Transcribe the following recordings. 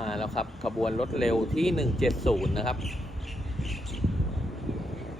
มาแล้วครับ ขบวนรถเร็วที่ 170 นะครับ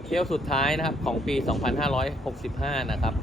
เที่ยวสุดท้ายนะครับของปี 2565 นะครับ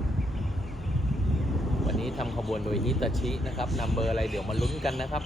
วันนี้ทำขบวนโดยฮิตาชินะครับนำเบอร์อะไรเดี๋ยวมาลุ้นกันนะครับ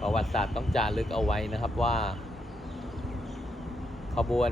ประวัติศาสตร์ต้องจารึกเอาไว้นะครับว่า ขบวน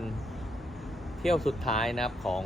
เที่ยวสุดท้ายนะครับของ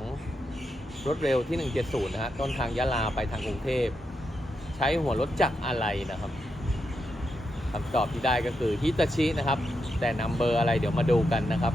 รถเร็วที่ 170 นะฮะต้นทางยะลาไปทางกรุงเทพ ใช้หัวรถจักรอะไรนะครับ คำตอบที่ได้ก็คือฮิตาชินะครับ แต่นำเบอร์อะไรเดี๋ยวมาดูกันนะครับ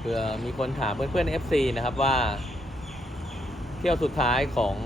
เพื่อมีคนถามเพื่อนๆ FC นะครับว่า เที่ยวสุดท้ายของ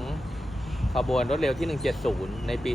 ขบวนรถเร็วที่ 170 ในปี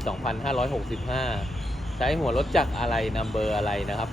2565 ใช้หัวรถจักรอะไรนำเบอร์อะไรนะครับ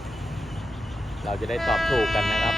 เราจะได้ตอบถูกกันนะครับ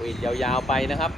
วีดยาวๆไปนะครับ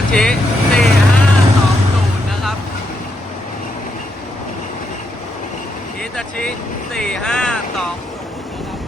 ฮิตาชิ4520นะครับฮิตาชิ4520นะครับ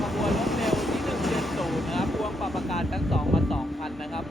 ขบวนรถเร็วที่170นย์นะครับพ่วงปรับอากาศทั้งสองมา2,000นะครับ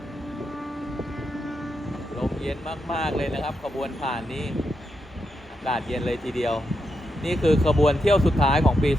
ลมเย็นมากๆเลยนะครับ ขบวนผ่านนี้อากาศเย็นเลยทีเดียว นี่คือขบวนเที่ยวสุดท้ายของปี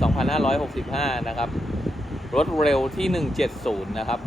2565 นะครับ รถเร็วที่ 170 นะครับ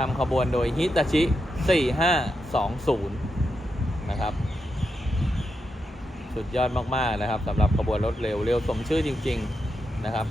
ทำขบวนโดยฮิตาชิ 4520 นะครับ สุดยอดมาก ๆ นะครับสำหรับขบวนรถเร็ว เร็วสมชื่อจริง ๆ นะครับ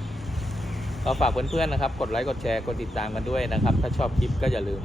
ก็ฝากเพื่อน ๆ นะครับ กดไลค์ กดแชร์ กดติดตามกันด้วยนะครับ ถ้าชอบคลิปก็อย่าลืม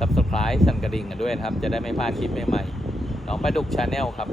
subscribe สั่นกระดิ่งกันด้วยนะครับ จะได้ไม่พลาดคลิปใหม่ๆ น้องปลาดุกชาแนลครับ